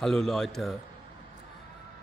Hallo Leute,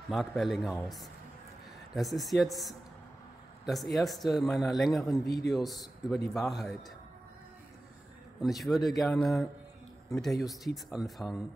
Marc Bellinghaus. Das ist jetzt das erste meiner längeren Videos über die Wahrheit. Und ich würde gerne mit der Justiz anfangen.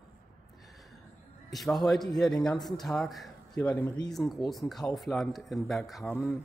Ich war heute hier den ganzen Tag hier bei dem riesengroßen Kaufland in Berghamen,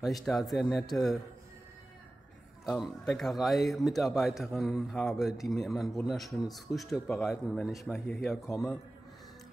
weil ich da sehr nette ähm, Bäckerei-Mitarbeiterinnen habe, die mir immer ein wunderschönes Frühstück bereiten, wenn ich mal hierher komme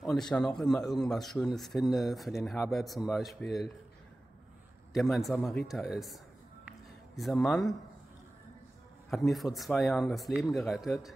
und ich dann auch immer irgendwas Schönes finde, für den Herbert zum Beispiel, der mein Samariter ist. Dieser Mann hat mir vor zwei Jahren das Leben gerettet,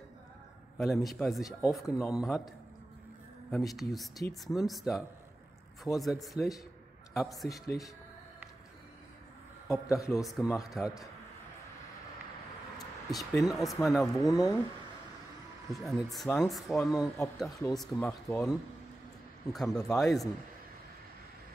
weil er mich bei sich aufgenommen hat, weil mich die Justiz Münster vorsätzlich, absichtlich obdachlos gemacht hat. Ich bin aus meiner Wohnung durch eine Zwangsräumung obdachlos gemacht worden und kann beweisen,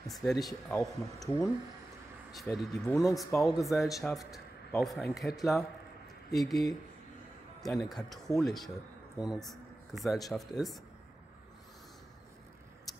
das werde ich auch noch tun. Ich werde die Wohnungsbaugesellschaft Bauverein Kettler EG, die eine katholische Wohnungsgesellschaft ist,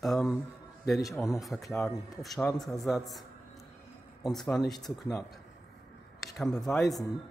ähm, werde ich auch noch verklagen auf Schadensersatz und zwar nicht zu knapp. Ich kann beweisen,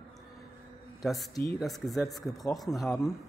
dass die das Gesetz gebrochen haben,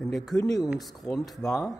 denn der Kündigungsgrund war,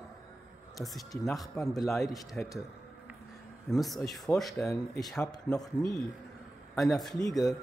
dass ich die Nachbarn beleidigt hätte. Ihr müsst euch vorstellen, ich habe noch nie einer Fliege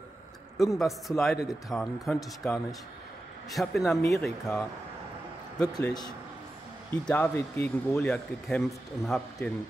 irgendwas zuleide getan, könnte ich gar nicht. Ich habe in Amerika wirklich wie David gegen Goliath gekämpft und habe den,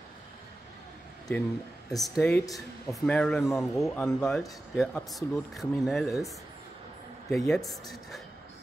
den Estate of Marilyn Monroe Anwalt, der absolut kriminell ist, der jetzt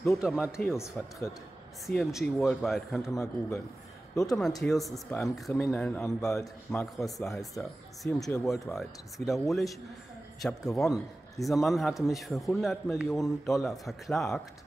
Lothar Matthäus vertritt. CMG Worldwide, könnt ihr mal googeln. Lothar Matthäus ist bei einem kriminellen Anwalt, Mark Rössler heißt er, CMG Worldwide. Das wiederhole ich, ich habe gewonnen. Dieser Mann hatte mich für 100 Millionen Dollar verklagt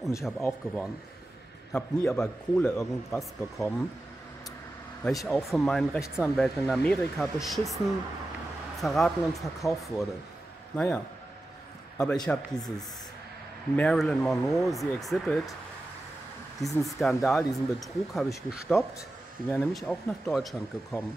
und ich habe auch gewonnen. Habe nie aber Kohle irgendwas bekommen, weil ich auch von meinen Rechtsanwälten in Amerika beschissen, verraten und verkauft wurde. Naja, aber ich habe dieses Marilyn Monroe, The Exhibit, diesen Skandal, diesen Betrug habe ich gestoppt. Die wären nämlich auch nach Deutschland gekommen.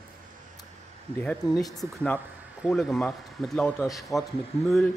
Und die hätten nicht zu knapp Kohle gemacht mit lauter Schrott, mit Müll,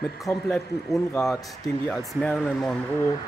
mit kompletten Unrat, den die als Marilyn Monroe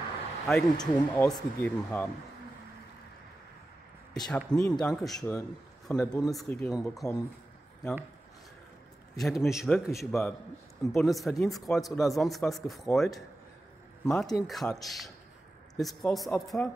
Eigentum ausgegeben haben. Ich habe nie ein Dankeschön von der Bundesregierung bekommen. Ja? Ich hätte mich wirklich über ein Bundesverdienstkreuz oder sonst was gefreut. Martin Katsch, Missbrauchsopfer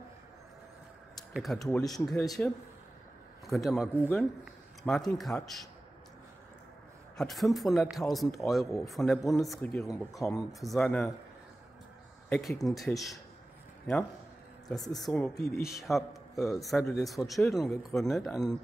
der katholischen Kirche. Könnt ihr mal googeln. Martin Katsch hat 500.000 Euro von der Bundesregierung bekommen für seinen eckigen Tisch. Ja, das ist so, wie ich habe äh, Saturdays for Children gegründet, eine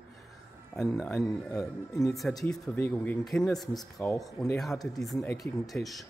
ein, ein, äh, Initiativbewegung gegen Kindesmissbrauch und er hatte diesen eckigen Tisch.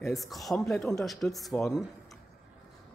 Er ist komplett unterstützt worden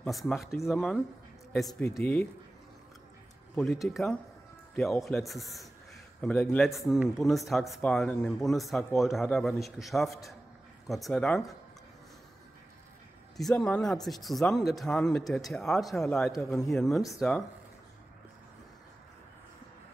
was macht dieser Mann? SPD-Politiker, der auch letztes, bei den letzten Bundestagswahlen in den Bundestag wollte, hat er aber nicht geschafft. Gott sei Dank. Dieser Mann hat sich zusammengetan mit der Theaterleiterin hier in Münster,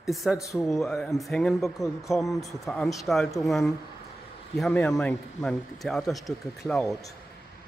ist da zu äh, Empfängen gekommen, zu Veranstaltungen. Die haben mir ja mein, mein Theaterstück geklaut,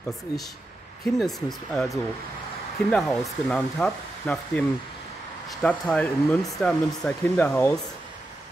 was ich Kindesmiss also Kinderhaus genannt habe, nach dem Stadtteil in Münster, Münster Kinderhaus,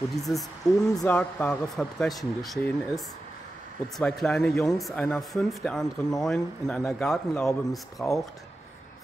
wo dieses unsagbare Verbrechen geschehen ist, wo zwei kleine Jungs, einer fünf, der andere neun, in einer Gartenlaube missbraucht,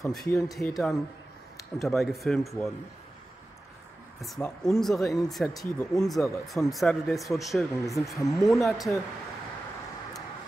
von vielen Tätern und dabei gefilmt wurden. Es war unsere Initiative, unsere, von Saturdays for Children. Wir sind für Monate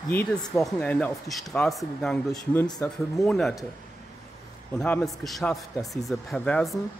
jedes Wochenende auf die Straße gegangen durch Münster für Monate und haben es geschafft, dass diese perversen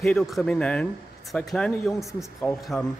Pädokriminellen, die zwei kleine Jungs missbraucht haben,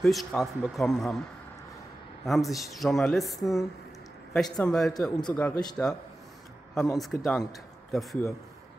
Höchststrafen bekommen haben. Da haben sich Journalisten, Rechtsanwälte und sogar Richter haben uns gedankt dafür.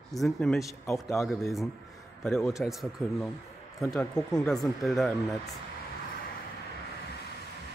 Wir sind nämlich auch da gewesen bei der Urteilsverkündung. Könnt ihr gucken, da sind Bilder im Netz.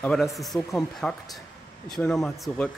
Aber das ist so kompakt, ich will nochmal zurück.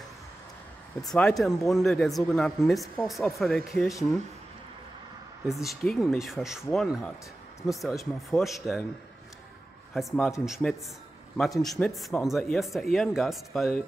Der zweite im Bunde der sogenannten Missbrauchsopfer der Kirchen der sich gegen mich verschworen hat, das müsst ihr euch mal vorstellen, heißt Martin Schmitz. Martin Schmitz war unser erster Ehrengast, weil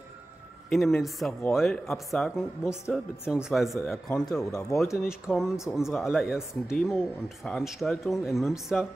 Innenminister Reul absagen musste, beziehungsweise er konnte oder wollte nicht kommen zu unserer allerersten Demo und Veranstaltung in Münster.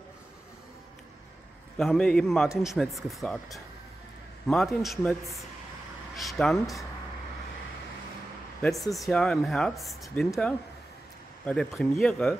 Da haben wir eben Martin Schmitz gefragt. Martin Schmitz stand letztes Jahr im Herbst, Winter bei der Premiere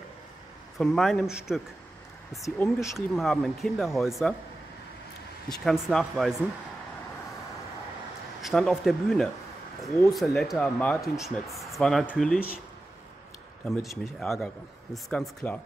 von meinem Stück, das sie umgeschrieben haben in Kinderhäuser. Ich kann es nachweisen stand auf der Bühne. Große Letter Martin Schmitz. Zwar natürlich, damit ich mich ärgere, das ist ganz klar.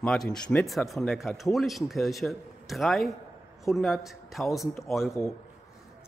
Martin Schmitz hat von der katholischen Kirche 300.000 Euro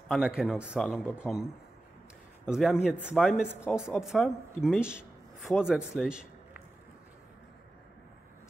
Anerkennungszahlung bekommen. Also wir haben hier zwei Missbrauchsopfer, die mich vorsätzlich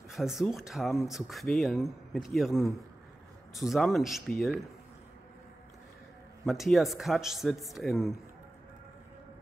versucht haben zu quälen mit ihrem Zusammenspiel Matthias Katsch sitzt in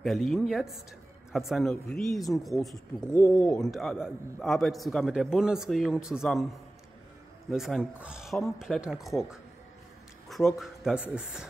Berlin jetzt, hat sein riesengroßes Büro und arbeitet sogar mit der Bundesregierung zusammen und ist ein kompletter Krug. Crook, das ist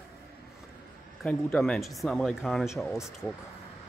kein guter Mensch, das ist ein amerikanischer Ausdruck.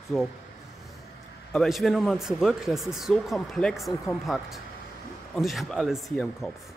So. Aber ich will nochmal zurück, das ist so komplex und kompakt und ich habe alles hier im Kopf.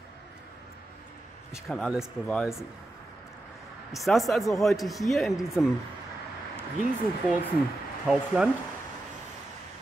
Ich kann alles beweisen. Ich saß also heute hier in diesem riesengroßen Kaufland,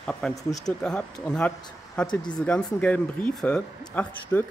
habe mein Frühstück gehabt und hat, hatte diese ganzen gelben Briefe, acht Stück,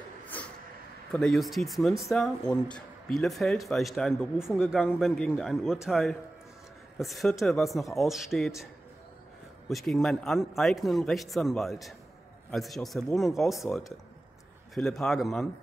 von der Justiz Münster und Bielefeld, weil ich da in Berufung gegangen bin gegen ein Urteil. Das vierte, was noch aussteht, wo ich gegen meinen eigenen Rechtsanwalt, als ich aus der Wohnung raus sollte, Philipp Hagemann,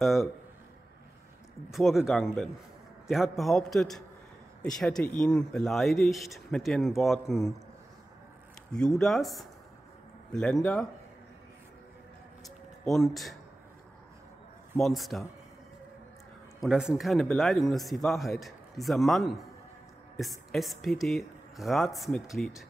äh, vorgegangen bin. Der hat behauptet, ich hätte ihn beleidigt mit den Worten Judas, Blender und Monster. Und das sind keine Beleidigungen, das ist die Wahrheit. Dieser Mann ist SPD-Ratsmitglied.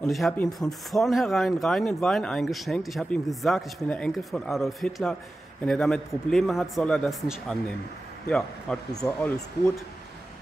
Und ich habe ihm von vornherein reinen Wein eingeschenkt. Ich habe ihm gesagt, ich bin der Enkel von Adolf Hitler. Wenn er damit Probleme hat, soll er das nicht annehmen. Ja, hat gesagt, alles gut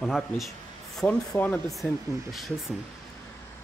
und hat mich von vorne bis hinten beschissen.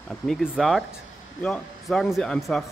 Hat mir gesagt, ja, sagen Sie einfach,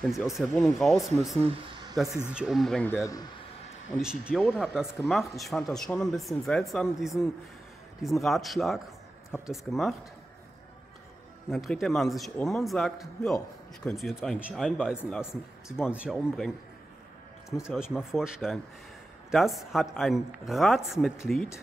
wenn Sie aus der Wohnung raus müssen, dass Sie sich umbringen werden. Und ich Idiot habe das gemacht. Ich fand das schon ein bisschen seltsam, diesen, diesen Ratschlag. Habe das gemacht. Und dann dreht der Mann sich um und sagt, ja, ich könnte Sie jetzt eigentlich einweisen lassen. Sie wollen sich ja umbringen. Das müsst ihr euch mal vorstellen. Das hat ein Ratsmitglied,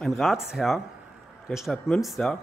ein Ratsherr der Stadt Münster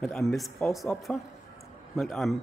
mit einem Missbrauchsopfer, mit einem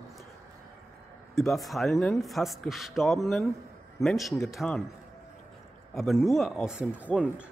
überfallenen, fast gestorbenen Menschen getan. Aber nur aus dem Grund,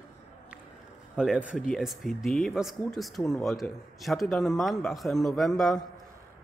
weil er für die SPD was Gutes tun wollte. Ich hatte da eine Mahnwache im November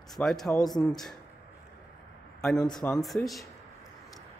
2021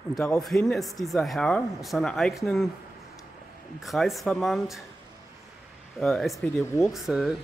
und daraufhin ist dieser Herr aus seiner eigenen Kreisverband äh, SPD Roxel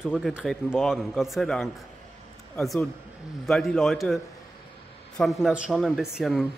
zurückgetreten worden, Gott sei Dank. Also, weil die Leute fanden das schon ein bisschen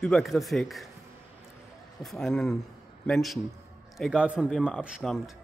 übergriffig auf einen Menschen, egal von wem er abstammt.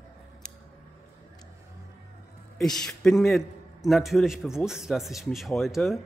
Ich bin mir natürlich bewusst, dass ich mich heute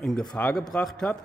in Gefahr gebracht habe.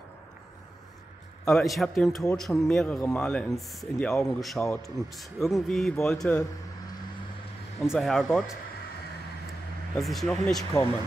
Aber ich habe dem Tod schon mehrere Male ins, in die Augen geschaut und irgendwie wollte unser Herrgott, dass ich noch nicht komme.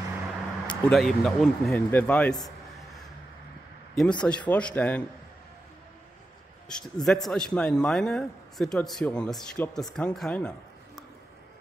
Oder eben da unten hin, wer weiß. Ihr müsst euch vorstellen, setzt euch mal in meine Situation, dass ich glaube, das kann keiner.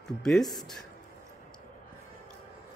Du bist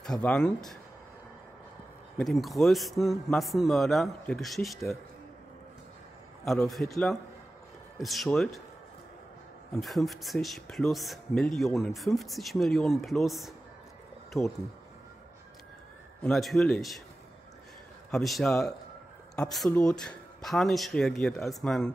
verwandt mit dem größten Massenmörder der Geschichte. Adolf Hitler ist schuld an 50 plus Millionen, 50 Millionen plus Toten. Und natürlich habe ich da absolut panisch reagiert, als mein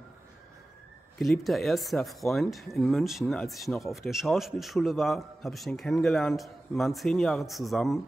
geliebter erster Freund in München, als ich noch auf der Schauspielschule war, habe ich den kennengelernt. Wir waren zehn Jahre zusammen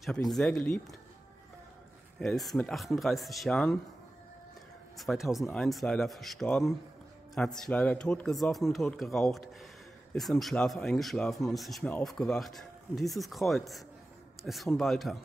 Ich habe ihn sehr geliebt. Er ist mit 38 Jahren 2001 leider verstorben. Er hat sich leider totgesoffen, totgeraucht, ist im Schlaf eingeschlafen und ist nicht mehr aufgewacht. Und dieses Kreuz ist von Walter.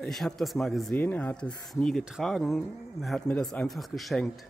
Ich habe das mal gesehen, er hat es nie getragen, er hat mir das einfach geschenkt.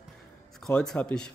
Das Kreuz habe ich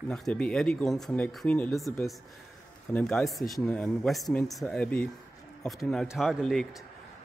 nach der Beerdigung von der Queen Elizabeth, von dem Geistlichen in Westminster Abbey, auf den Altar gelegt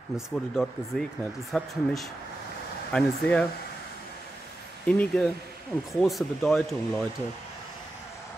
und es wurde dort gesegnet. Es hat für mich eine sehr innige und große Bedeutung, Leute.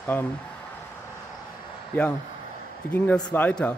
Ähm, ja, wie ging das weiter?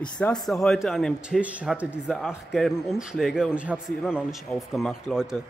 Ich saß da heute an dem Tisch, hatte diese acht gelben Umschläge und ich habe sie immer noch nicht aufgemacht, Leute,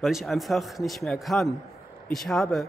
weil ich einfach nicht mehr kann. Ich habe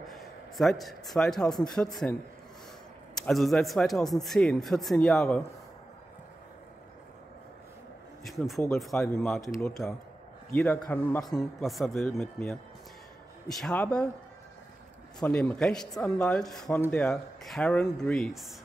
seit 2014, also seit 2010, 14 Jahre, ich bin vogelfrei wie Martin Luther. Jeder kann machen, was er will mit mir. Ich habe von dem Rechtsanwalt von der Karen Breeze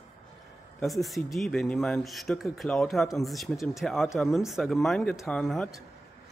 das ist die Diebin, die mein Stück geklaut hat und sich mit dem Theater Münster gemeingetan hat,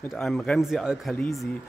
mit einem Remsi Al-Khalisi,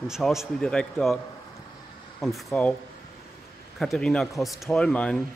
dem Schauspieldirektor und Frau Katharina Kost-Tollmein,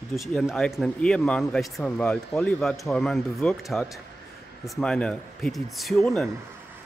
die durch ihren eigenen Ehemann, Rechtsanwalt Oliver Tollmein, bewirkt hat, dass meine Petitionen,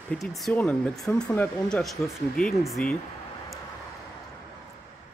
Petitionen mit 500 Unterschriften gegen sie,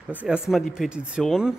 dass erstmal die Petition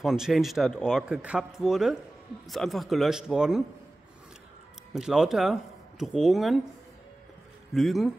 von Change.org gekappt wurde, ist einfach gelöscht worden mit lauter Drohungen, Lügen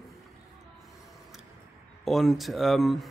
und ähm,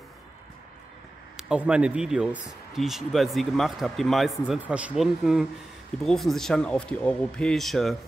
auch meine Videos, die ich über sie gemacht habe, die meisten sind verschwunden. Die berufen sich dann auf die europäische,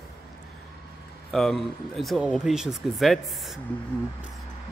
ähm, so europäisches Gesetz,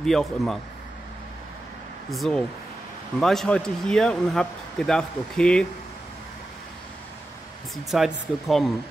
wie auch immer. So, dann war ich heute hier und habe gedacht, okay, die Zeit ist gekommen.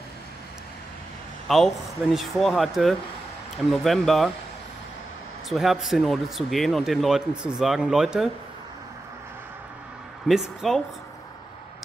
Auch wenn ich vorhatte, im November zur Herbstsynode zu gehen und den Leuten zu sagen, Leute, Missbrauch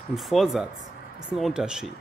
und Vorsatz ist ein Unterschied.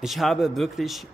Ich habe wirklich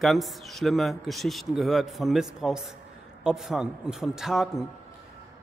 ganz schlimme Geschichten gehört von Missbrauchsopfern und von Taten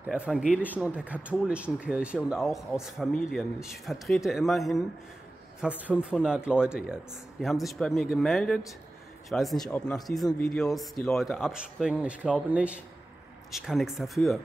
der evangelischen und der katholischen Kirche und auch aus Familien. Ich vertrete immerhin fast 500 Leute jetzt. Die haben sich bei mir gemeldet. Ich weiß nicht, ob nach diesen Videos die Leute abspringen. Ich glaube nicht. Ich kann nichts dafür.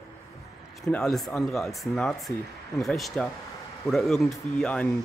Ich bin alles andere als ein Nazi, ein Rechter oder irgendwie eine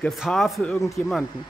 Gefahr für irgendjemanden.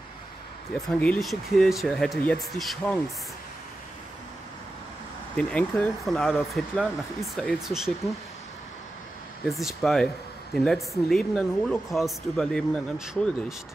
Die evangelische Kirche hätte jetzt die Chance, den Enkel von Adolf Hitler nach Israel zu schicken, der sich bei den letzten lebenden Holocaust-Überlebenden entschuldigt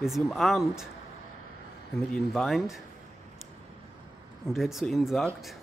der sie umarmt, der mit ihnen weint und der zu ihnen sagt,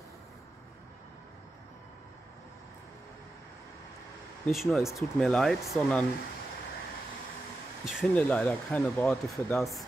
nicht nur es tut mir leid, sondern ich finde leider keine Worte für das,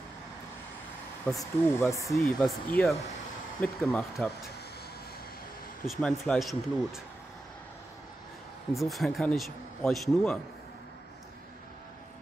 was du, was sie, was ihr mitgemacht habt durch mein Fleisch und Blut. Insofern kann ich euch nur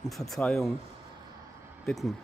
um Verzeihung bitten.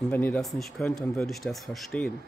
Und wenn ihr das nicht könnt, dann würde ich das verstehen.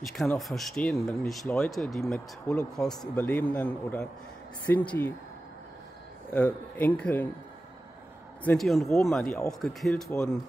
Ich kann auch verstehen, wenn mich Leute, die mit Holocaust-Überlebenden oder Sinti, äh, Enkeln, Sinti und Roma, die auch gekillt wurden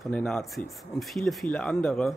von den Nazis und viele, viele andere,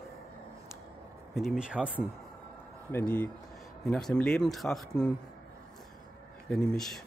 wenn die mich hassen, wenn die mir nach dem Leben trachten, wenn die mich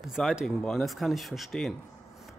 beseitigen wollen, das kann ich verstehen.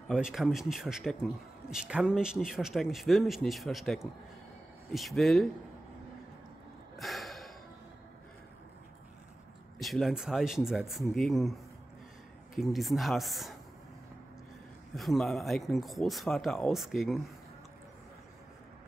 Aber ich kann mich nicht verstecken. Ich kann mich nicht verstecken. Ich will mich nicht verstecken. Ich will, ich will ein Zeichen setzen gegen, gegen diesen Hass, der von meinem eigenen Großvater ausging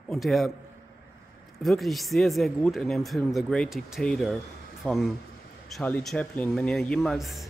und der wirklich sehr, sehr gut in dem Film The Great Dictator von Charlie Chaplin, wenn ihr jemals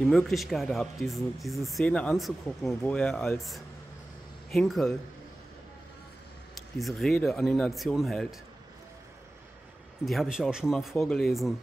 die Möglichkeit habt, diese, diese Szene anzugucken, wo er als Hinkel diese Rede an die Nation hält. Die habe ich auch schon mal vorgelesen,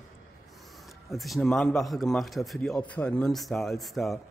als ich eine Mahnwache gemacht habe für die Opfer in Münster, als da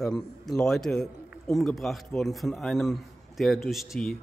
ähm, Leute umgebracht wurden von einem, der durch die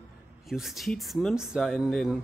Justiz Münster in den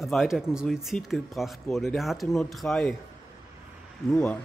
erweiterten Suizid gebracht wurde. Der hatte nur drei, nur.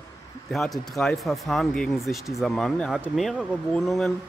Der hatte drei Verfahren gegen sich, dieser Mann. Er hatte mehrere Wohnungen,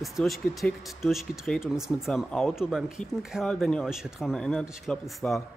ist durchgetickt, durchgedreht und ist mit seinem Auto beim Kiepenkerl, wenn ihr euch daran erinnert, ich glaube, es war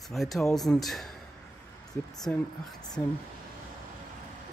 2017, 18,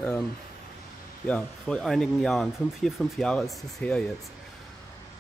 ähm, ja, vor einigen Jahren, fünf, vier, fünf Jahre ist das her jetzt.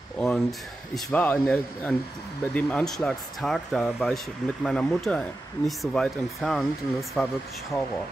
Und ich war der, an, bei dem Anschlagstag da, war ich mit meiner Mutter nicht so weit entfernt und das war wirklich Horror.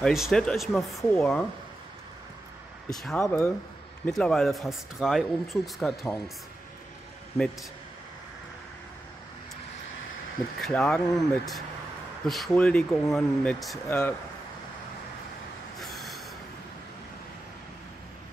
Weil ich stellt euch mal vor, ich habe mittlerweile fast drei Umzugskartons mit, mit Klagen, mit Beschuldigungen, mit äh,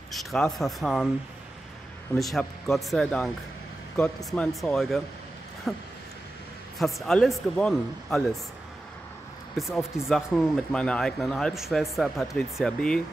Strafverfahren. Und ich habe Gott sei Dank, Gott ist mein Zeuge, fast alles gewonnen, alles. Bis auf die Sachen mit meiner eigenen Halbschwester Patricia B.,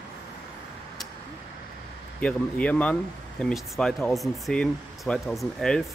ihrem Ehemann, der mich 2010, 2011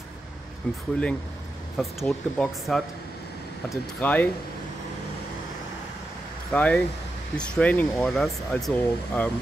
im Frühling fast tot geboxt hat, hatte drei, drei Restraining Orders, also ähm,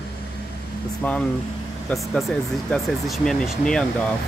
das waren, dass, dass, er sich, dass er sich mir nicht nähern darf.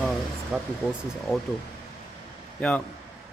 Ah, das ist gerade ein großes Auto. Ja,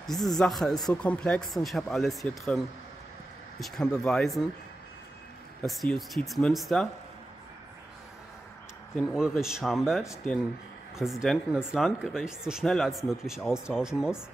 diese Sache ist so komplex und ich habe alles hier drin. Ich kann beweisen, dass die Justiz Münster den Ulrich Schambert, den Präsidenten des Landgerichts, so schnell als möglich austauschen muss.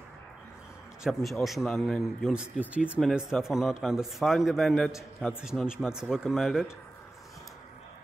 Ich habe mich auch schon an den Justizminister von Nordrhein-Westfalen gewendet. Er hat sich noch nicht mal zurückgemeldet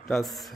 dass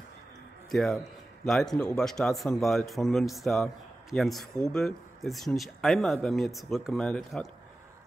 der leitende Oberstaatsanwalt von Münster, Jens Frobel, der sich noch nicht einmal bei mir zurückgemeldet hat,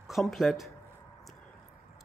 komplett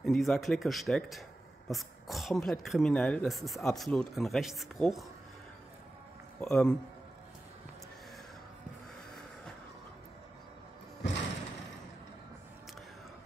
in dieser Clique steckt, was komplett kriminell, das ist absolut ein Rechtsbruch. Ähm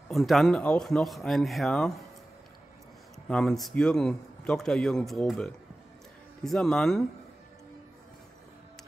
und dann auch noch ein Herr namens Jürgen, Dr. Jürgen Wrobel. Dieser Mann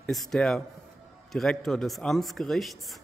ist der Direktor des Amtsgerichts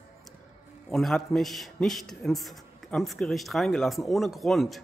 und hat mich nicht ins Amtsgericht reingelassen, ohne Grund,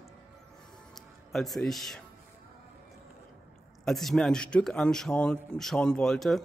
als ich, als ich mir ein Stück anschauen schauen wollte,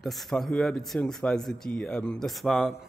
das Verhör beziehungsweise die, ähm, das war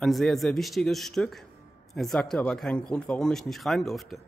ein sehr, sehr wichtiges Stück. Er sagte aber keinen Grund, warum ich nicht rein durfte.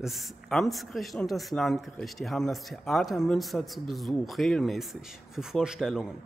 Das Amtsgericht und das Landgericht, die haben das Theater Münster zu Besuch regelmäßig für Vorstellungen.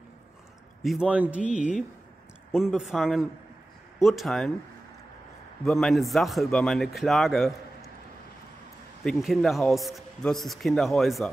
Wie wollen die unbefangen urteilen über meine Sache, über meine Klage wegen Kinderhaus versus Kinderhäuser?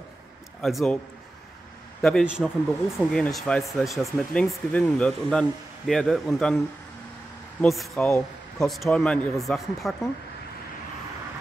Also da will ich noch in Berufung gehen. Ich weiß, dass ich das mit links gewinnen wird und dann werde und dann muss Frau Kostolmein ihre Sachen packen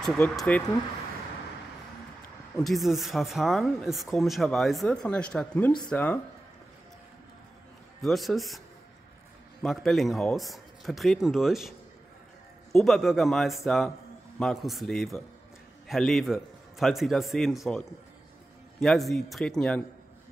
zurücktreten. Und dieses Verfahren ist komischerweise von der Stadt Münster versus Mark Bellinghaus, vertreten durch Oberbürgermeister Markus Lewe. Herr Lewe, falls Sie das sehen sollten. Ja, Sie treten ja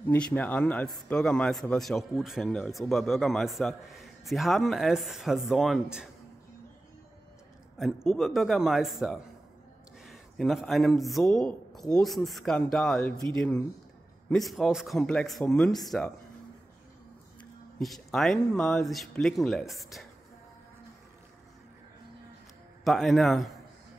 nicht mehr an als Bürgermeister, was ich auch gut finde, als Oberbürgermeister. Sie haben es versäumt, ein Oberbürgermeister nach einem so großen Skandal wie dem Missbrauchskomplex von Münster nicht einmal sich blicken lässt, bei einer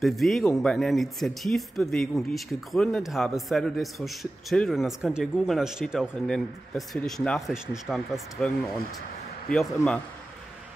Bewegung, bei einer Initiativbewegung, die ich gegründet habe, Saturdays for Children, das könnt ihr googeln, das steht auch in den westfälischen Nachrichten, stand was drin und wie auch immer.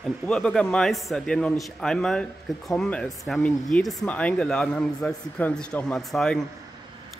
Ein Oberbürgermeister, der noch nicht einmal gekommen ist. Wir haben ihn jedes Mal eingeladen, haben gesagt, Sie können sich doch mal zeigen.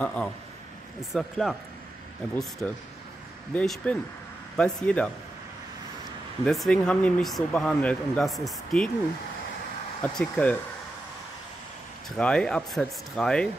Ah, ah. Ist doch klar. Er wusste, wer ich bin. Weiß jeder. Und deswegen haben die mich so behandelt. Und das ist gegen Artikel 3, Absatz 3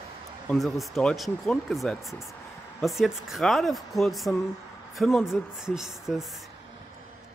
unseres deutschen Grundgesetzes, was jetzt gerade vor kurzem 75.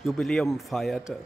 Jubiläum feierte.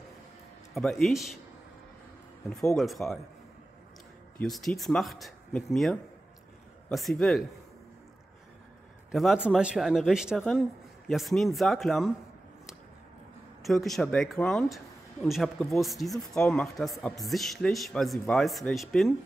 Aber ich bin vogelfrei. Die Justiz macht mit mir, was sie will. Da war zum Beispiel eine Richterin, Jasmin Saklam, türkischer Background. Und ich habe gewusst, diese Frau macht das absichtlich, weil sie weiß, wer ich bin,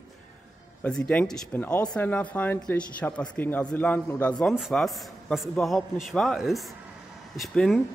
weil sie denkt, ich bin ausländerfeindlich, ich habe was gegen Asylanten oder sonst was, was überhaupt nicht wahr ist. Ich bin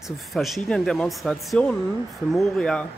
zu verschiedenen Demonstrationen für Moria,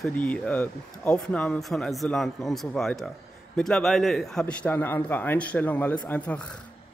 für die äh, Aufnahme von Asylanten und so weiter. Mittlerweile habe ich da eine andere Einstellung, weil es einfach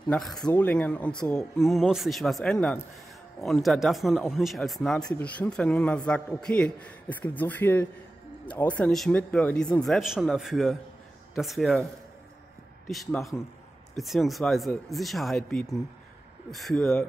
nach Solingen und so muss sich was ändern. Und da darf man auch nicht als Nazi beschimpft werden, wenn man sagt, okay, es gibt so viele ausländische Mitbürger, die sind selbst schon dafür, dass wir dicht machen, beziehungsweise Sicherheit bieten für,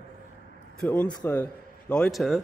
für unsere Leute,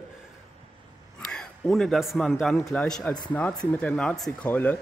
ohne dass man dann gleich als Nazi mit der Nazi-Keule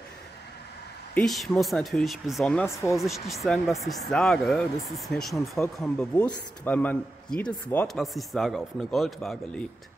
ich muss natürlich besonders vorsichtig sein, was ich sage. Das ist mir schon vollkommen bewusst, weil man jedes Wort, was ich sage, auf eine Goldwaage legt.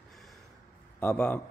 Aber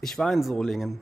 ich war in Solingen.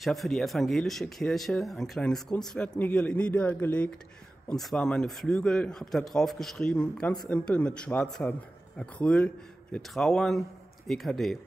Ich habe für die evangelische Kirche ein kleines Kunstwerk niedergelegt, und zwar meine Flügel, habe da drauf geschrieben, ganz simpel mit schwarzer Acryl, wir trauern, EKD.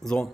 So,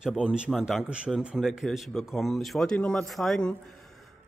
ich habe auch nicht mal ein Dankeschön von der Kirche bekommen. Ich wollte Ihnen nur mal zeigen,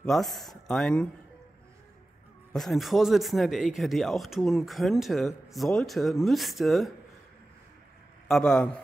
was ein, was ein Vorsitzender der EKD auch tun könnte, sollte, müsste. Aber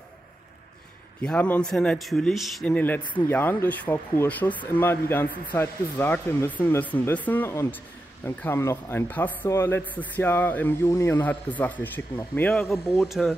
die haben uns ja natürlich in den letzten Jahren durch Frau Kurschus immer die ganze Zeit gesagt, wir müssen, müssen, müssen. Und dann kam noch ein Pastor letztes Jahr im Juni und hat gesagt, wir schicken noch mehrere Boote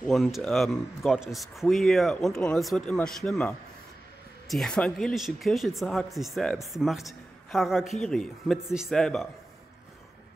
und ähm, Gott ist queer und, und es wird immer schlimmer. Die evangelische Kirche zerhackt sich selbst, sie macht Harakiri mit sich selber.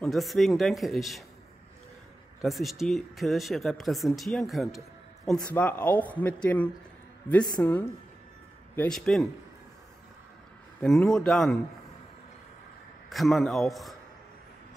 Und deswegen denke ich, dass ich die Kirche repräsentieren könnte. Und zwar auch mit dem Wissen, wer ich bin. Denn nur dann kann man auch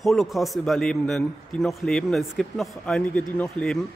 Holocaust-Überlebenden, die noch leben, es gibt noch einige, die noch leben,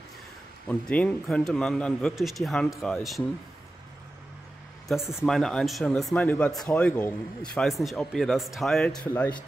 und denen könnte man dann wirklich die Hand reichen. Das ist meine Einstellung, das ist meine Überzeugung. Ich weiß nicht, ob ihr das teilt. Vielleicht,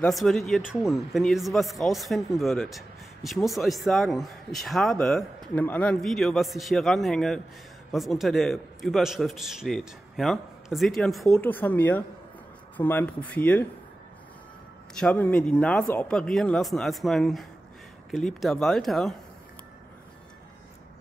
was würdet ihr tun, wenn ihr sowas rausfinden würdet? Ich muss euch sagen, ich habe in einem anderen Video, was ich hier ranhänge, was unter der Überschrift steht. Ja? Da seht ihr ein Foto von mir, von meinem Profil. Ich habe mir die Nase operieren lassen, als mein geliebter Walter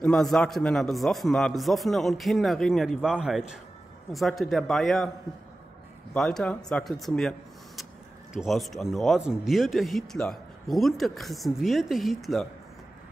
immer sagte, wenn er besoffen war, Besoffene und Kinder reden ja die Wahrheit. Da sagte der Bayer, Walter, sagte zu mir, du hast an Norsen, wir der Hitler, runtergerissen, wir der Hitler.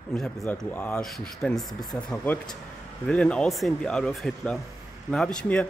Und ich habe gesagt, du Arsch, du Spendest, du bist ja verrückt. Wer will denn aussehen wie Adolf Hitler? Und dann habe ich mir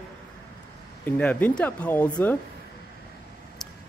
in der Winterpause,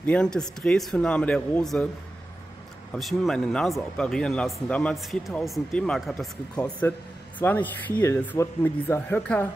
während des Drehs für Name der Rose, habe ich mir meine Nase operieren lassen. Damals 4000 D-Mark hat das gekostet. Es war nicht viel. Es wurde mit dieser Höcker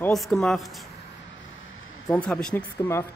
rausgemacht. Sonst habe ich nichts gemacht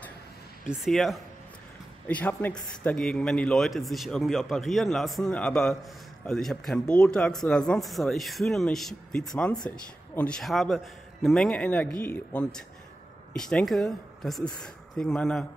bisher. Ich habe nichts dagegen, wenn die Leute sich irgendwie operieren lassen, aber also ich habe kein Botox oder sonst was, aber ich fühle mich wie 20 und ich habe eine Menge Energie und ich denke, das ist wegen meiner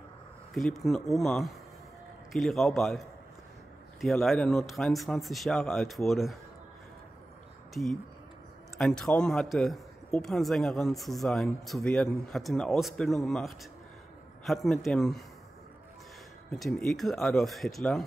geliebten Oma Gili Raubal, die ja leider nur 23 Jahre alt wurde, die einen Traum hatte, Opernsängerin zu sein, zu werden, hat eine Ausbildung gemacht, hat mit dem, mit dem Ekel Adolf Hitler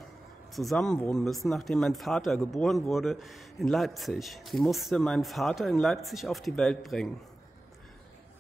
zusammenwohnen müssen, nachdem mein Vater geboren wurde in Leipzig. Sie musste meinen Vater in Leipzig auf die Welt bringen.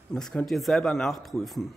Und das könnt ihr selber nachprüfen.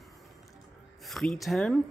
Friedhelm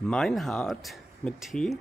Meinhard mit T,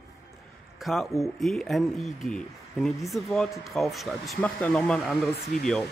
K-O-E-N-I-G. Wenn ihr diese Worte draufschreibt, ich mache da nochmal ein anderes Video.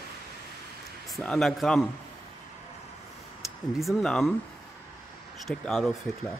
Das ist ein Anagramm. In diesem Namen steckt Adolf Hitler.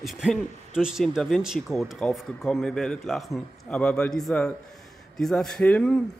Ich bin durch den Da Vinci Code draufgekommen, ihr werdet lachen. Aber weil dieser, dieser Film,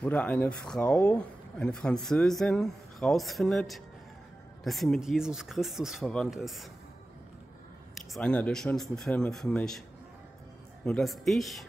wo da eine Frau, eine Französin, rausfindet, dass sie mit Jesus Christus verwandt ist. Das ist einer der schönsten Filme für mich. Nur dass ich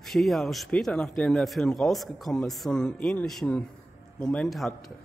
vier Jahre später, nachdem der Film rausgekommen ist, so einen ähnlichen Moment hatte.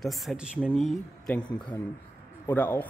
Das hätte ich mir nie denken können. Oder auch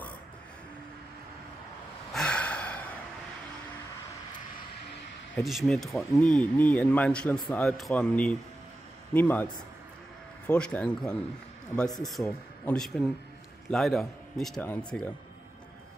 hätte ich mir nie, nie in meinen schlimmsten Albträumen, nie, niemals vorstellen können. Aber es ist so. Und ich bin leider nicht der Einzige.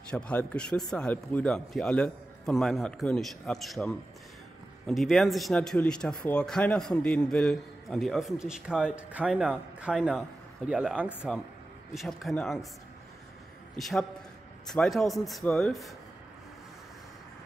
Ich habe halb Geschwister, halb Brüder, die alle von Meinhard König abstammen. Und die wehren sich natürlich davor. Keiner von denen will an die Öffentlichkeit. Keiner, keiner, weil die alle Angst haben. Ich habe keine Angst. Ich habe 2012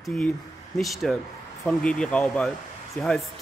die Nichte von Gedi Raubal. Sie heißt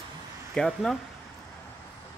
Gärtner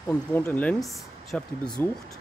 und wohnt in Linz. Ich habe die besucht.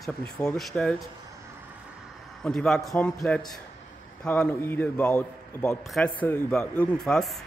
Ich habe mich vorgestellt. Und die war komplett paranoide über, über Presse, über irgendwas.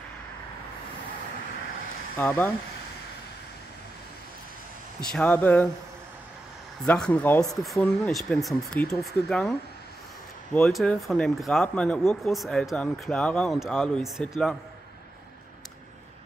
Aber ich habe Sachen rausgefunden. Ich bin zum Friedhof gegangen, wollte von dem Grab meiner Urgroßeltern Clara und Alois Hitler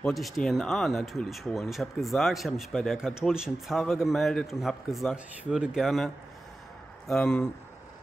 wollte ich DNA natürlich holen. Ich habe gesagt, ich habe mich bei der katholischen Pfarre gemeldet und habe gesagt, ich würde gerne ähm,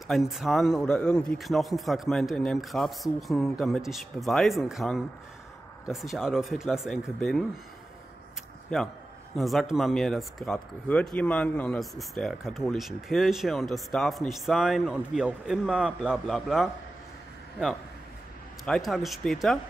einen Zahn oder irgendwie Knochenfragmente in dem Grab suchen, damit ich beweisen kann, dass ich Adolf Hitlers Enkel bin. Ja, und dann sagte man mir, das Grab gehört jemandem und das ist der katholischen Kirche und das darf nicht sein und wie auch immer, bla bla bla. Ja, drei Tage später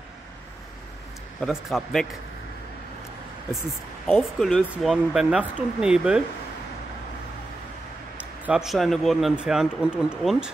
war das Grab weg. Es ist aufgelöst worden bei Nacht und Nebel. Grabsteine wurden entfernt und, und, und.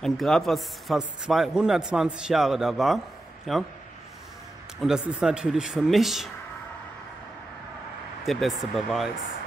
Ein Grab, was fast 120 Jahre da war. Ja? Und das ist natürlich für mich der beste Beweis.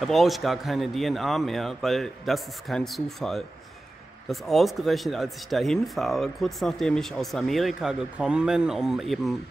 Da brauche ich gar keine DNA mehr, weil das ist kein Zufall. Das ausgerechnet, als ich dahin fahre, kurz nachdem ich aus Amerika gekommen bin, um eben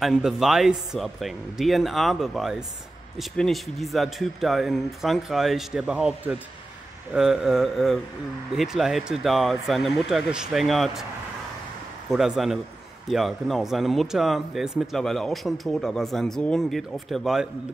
einen Beweis zu erbringen, DNA-Beweis. Ich bin nicht wie dieser Typ da in Frankreich, der behauptet, äh, äh, äh, Hitler hätte da seine Mutter geschwängert oder seine, ja genau, seine Mutter, der ist mittlerweile auch schon tot, aber sein Sohn geht auf der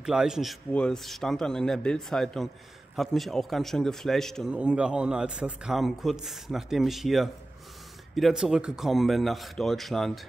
gleichen Spur. Es stand dann in der Bildzeitung, hat mich auch ganz schön geflecht und umgehauen, als das kam, kurz nachdem ich hier wieder zurückgekommen bin nach Deutschland.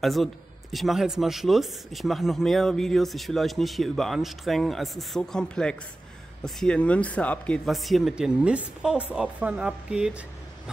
Also ich mache jetzt mal Schluss. Ich mache noch mehrere Videos. Ich will euch nicht hier überanstrengen. Es ist so komplex, was hier in Münster abgeht, was hier mit den Missbrauchsopfern abgeht.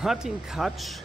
Martin Katsch,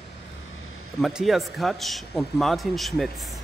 Matthias Katsch und Martin Schmitz.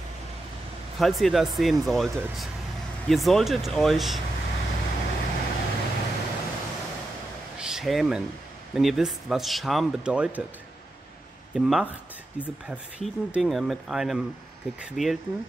Falls ihr das sehen solltet, ihr solltet euch schämen, wenn ihr wisst, was Scham bedeutet. Ihr macht diese perfiden Dinge mit einem gequälten,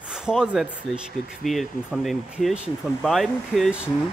vorsätzlich gequälten von den Kirchen, von beiden Kirchen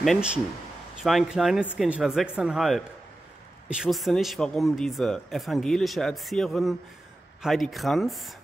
Menschen. Ich war ein kleines Kind, ich war sechseinhalb. Ich wusste nicht, warum diese evangelische Erzieherin Heidi Kranz,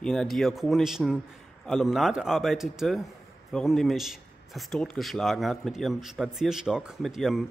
die in der diakonischen Alumnat arbeitete, warum die mich fast totgeschlagen hat mit ihrem Spazierstock, mit ihrem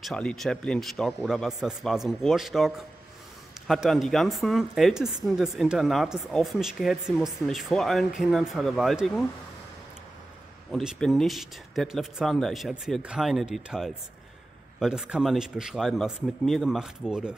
Charlie Chaplin Stock oder was das war, so ein Rohrstock hat dann die ganzen Ältesten des Internates auf mich gehetzt. Sie mussten mich vor allen Kindern vergewaltigen. Und ich bin nicht Detlef Zander. Ich erzähle keine Details, weil das kann man nicht beschreiben, was mit mir gemacht wurde.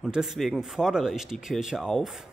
Und deswegen fordere ich die Kirche auf,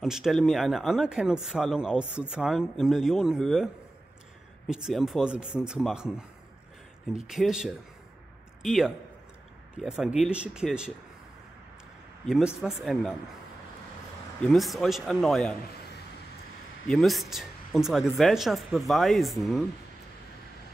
anstelle mir eine Anerkennungszahlung auszuzahlen in Millionenhöhe, mich zu ihrem Vorsitzenden zu machen. Denn die Kirche, ihr, die evangelische Kirche, Ihr müsst was ändern. Ihr müsst euch erneuern. Ihr müsst unserer Gesellschaft beweisen,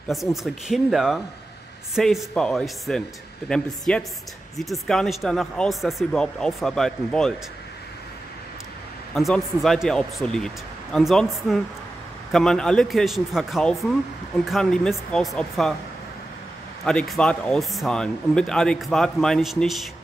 dass unsere Kinder safe bei euch sind. Denn bis jetzt sieht es gar nicht danach aus, dass ihr überhaupt aufarbeiten wollt. Ansonsten seid ihr obsolet. Ansonsten kann man alle Kirchen verkaufen und kann die Missbrauchsopfer adäquat auszahlen. Und mit adäquat meine ich nicht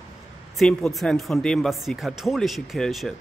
10 Prozent von dem, was die katholische Kirche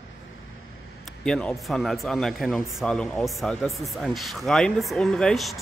ihren Opfern als Anerkennungszahlung auszahlt. Das ist ein schreiendes Unrecht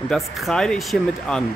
und das kreide ich hiermit an.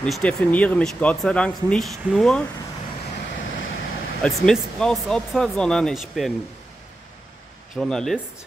Und ich definiere mich Gott sei Dank nicht nur als Missbrauchsopfer, sondern ich bin Journalist,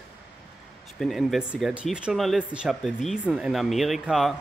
ich bin Investigativjournalist. Ich habe bewiesen in Amerika,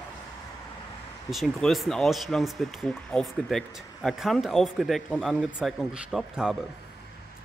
ich den größten Ausstellungsbetrug aufgedeckt erkannt, aufgedeckt und angezeigt und gestoppt habe.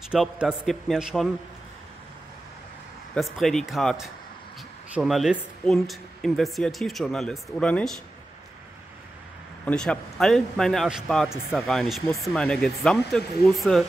Ich glaube, das gibt mir schon das Prädikat Journalist und Investigativjournalist, oder nicht? Und ich habe all meine Erspartes da rein. Ich musste meine gesamte große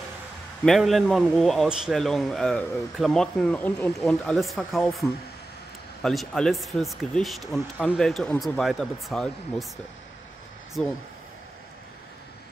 Marilyn Monroe-Ausstellung, äh, Klamotten und, und, und, alles verkaufen, weil ich alles fürs Gericht und Anwälte und so weiter bezahlen musste. So,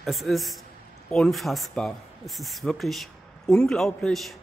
es ist unfassbar. Es ist wirklich unglaublich,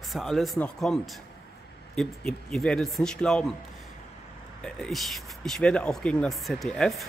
was da alles noch kommt. Ihr, ihr, ihr werdet es nicht glauben. Ich, ich werde auch gegen das ZDF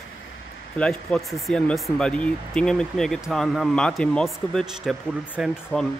vielleicht prozessieren müssen, weil die Dinge mit mir getan haben. Martin Moskowitsch, der Produzent von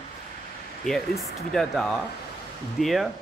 Er ist wieder da, der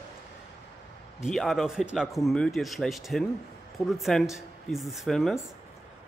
die Adolf Hitler Komödie schlechthin, Produzent dieses Filmes,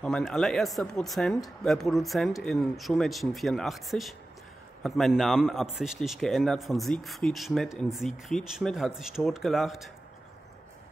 war mein allererster Prozent, äh, Produzent in Schulmädchen 84, hat meinen Namen absichtlich geändert von Siegfried Schmidt in Siegfried Schmidt, hat sich totgelacht,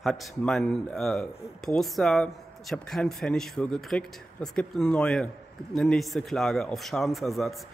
hat mein äh, Poster ich habe keinen Pfennig für gekriegt. Das gibt eine neue, eine nächste Klage auf Schadensersatz.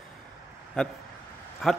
Hat, hat,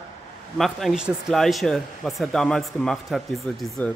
macht eigentlich das Gleiche, was er damals gemacht hat, diese, diese,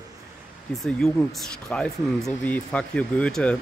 diese Jugendstreifen, so wie you Goethe,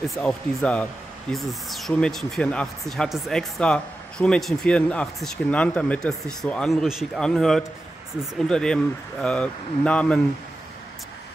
ist auch dieser, dieses Schulmädchen 84, hat es extra Schulmädchen 84 genannt, damit es sich so anrüchig anhört. Es ist unter dem äh, Namen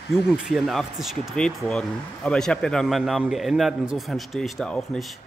Jugend 84 gedreht worden. Aber ich habe ja dann meinen Namen geändert, insofern stehe ich da auch nicht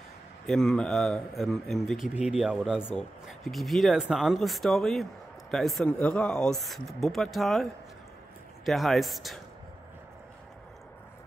im, äh, im, im, Wikipedia oder so. Wikipedia ist eine andere Story. Da ist ein Irrer aus Wuppertal, der heißt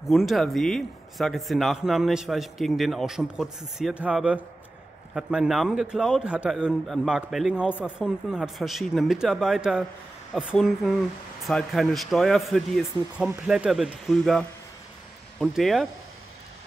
Gunther W. Ich sage jetzt den Nachnamen nicht, weil ich gegen den auch schon prozessiert habe. Hat meinen Namen geklaut, hat da irgendein Mark Bellinghaus erfunden, hat verschiedene Mitarbeiter erfunden, zahlt keine Steuer für die, ist ein kompletter Betrüger. Und der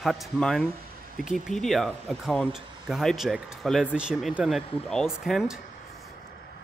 hat meinen Wikipedia-Account gehijackt, weil er sich im Internet gut auskennt.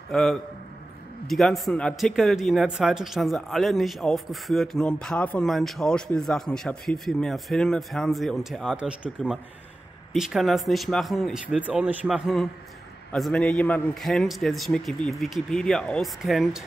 Äh, die ganzen Artikel, die in der Zeitung standen, sind alle nicht aufgeführt. Nur ein paar von meinen Schauspielsachen. Ich habe viel, viel mehr Filme, Fernseh- und Theaterstücke gemacht. Ich kann das nicht machen. Ich will es auch nicht machen. Also wenn ihr jemanden kennt, der sich mit Wikipedia auskennt,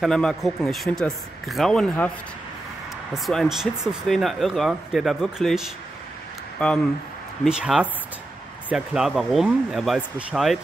kann er mal gucken. Ich finde das grauenhaft, dass so ein schizophrener Irrer, der da wirklich ähm, mich hasst, ist ja klar warum, er weiß Bescheid,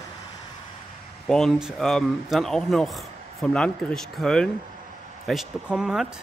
und ähm, dann auch noch vom Landgericht Köln Recht bekommen hat,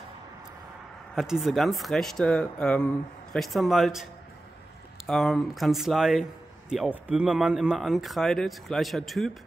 hat diese ganz rechte ähm, Rechtsanwalt-Kanzlei, ähm, die auch Böhmermann immer ankreidet, gleicher Typ,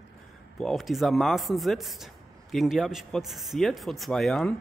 wo auch dieser Maaßen sitzt, gegen die habe ich prozessiert vor zwei Jahren.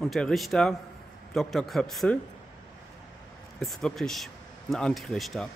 Und der Richter, Dr. Köpsel, ist wirklich ein Antirichter.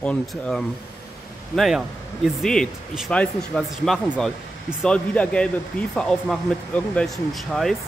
Und ähm, naja, ihr seht, ich weiß nicht, was ich machen soll. Ich soll wieder gelbe Briefe aufmachen mit irgendwelchem Scheiß.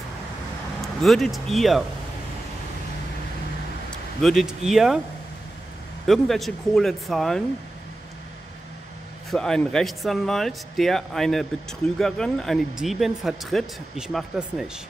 Würdet ihr, würdet ihr irgendwelche Kohle zahlen für einen Rechtsanwalt, der eine Betrügerin, eine Diebin vertritt. Ich mache das nicht.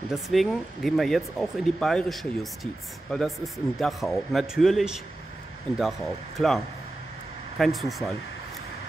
Und deswegen gehen wir jetzt auch in die bayerische Justiz, weil das ist in Dachau. Natürlich in Dachau. Klar, kein Zufall.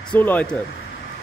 So Leute,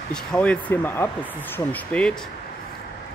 ich hau jetzt hier mal ab, es ist schon spät,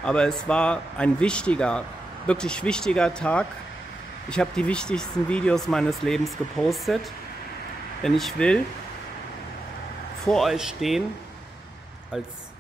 aber es war ein wichtiger, wirklich wichtiger Tag. Ich habe die wichtigsten Videos meines Lebens gepostet, denn ich will, vor euch stehen als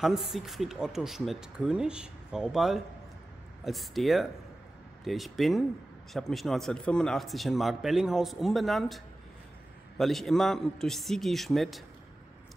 Hans-Siegfried Otto Schmidt-König, Raubal, als der, der ich bin. Ich habe mich 1985 in Mark Bellinghaus umbenannt, weil ich immer durch Sigi Schmidt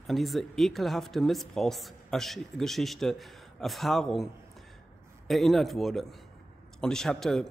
an diese ekelhafte Missbrauchsgeschichte, Erfahrung erinnert wurde. Und ich hatte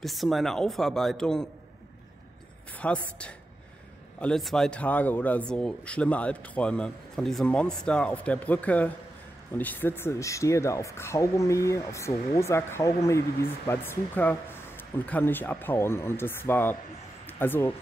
bis zu meiner Aufarbeitung fast alle zwei Tage oder so schlimme Albträume von diesem Monster auf der Brücke und ich sitze, stehe da auf Kaugummi, auf so rosa Kaugummi wie dieses Bazooka und kann nicht abhauen und es war, also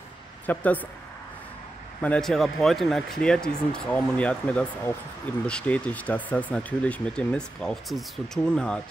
ich habe das meiner Therapeutin erklärt, diesen Traum und die hat mir das auch eben bestätigt, dass das natürlich mit dem Missbrauch zu, zu tun hat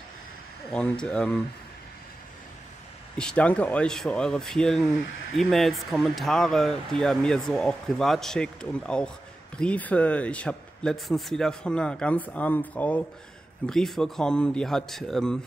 und ähm, ich danke euch für eure vielen E-Mails, Kommentare, die ihr mir so auch privat schickt und auch Briefe. Ich habe letztens wieder von einer ganz armen Frau einen Brief bekommen, die hat, ähm,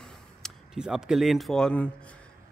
die ist abgelehnt worden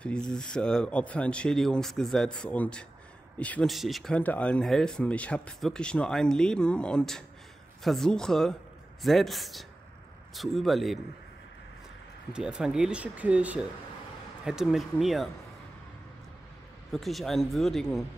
für dieses äh, Opferentschädigungsgesetz und ich wünschte, ich könnte allen helfen. Ich habe wirklich nur ein Leben und versuche selbst zu überleben. Und die evangelische Kirche hätte mit mir wirklich einen würdigen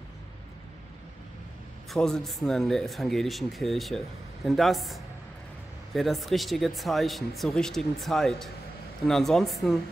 Vorsitzenden der evangelischen Kirche. Denn das wäre das richtige Zeichen zur richtigen Zeit. Und ansonsten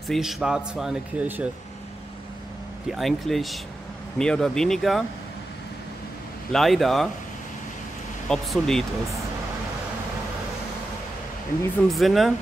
sehe ich schwarz für eine Kirche, die eigentlich mehr oder weniger leider obsolet ist. In diesem Sinne,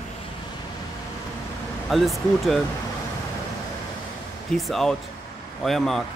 alles Gute. Peace out. Euer Marc.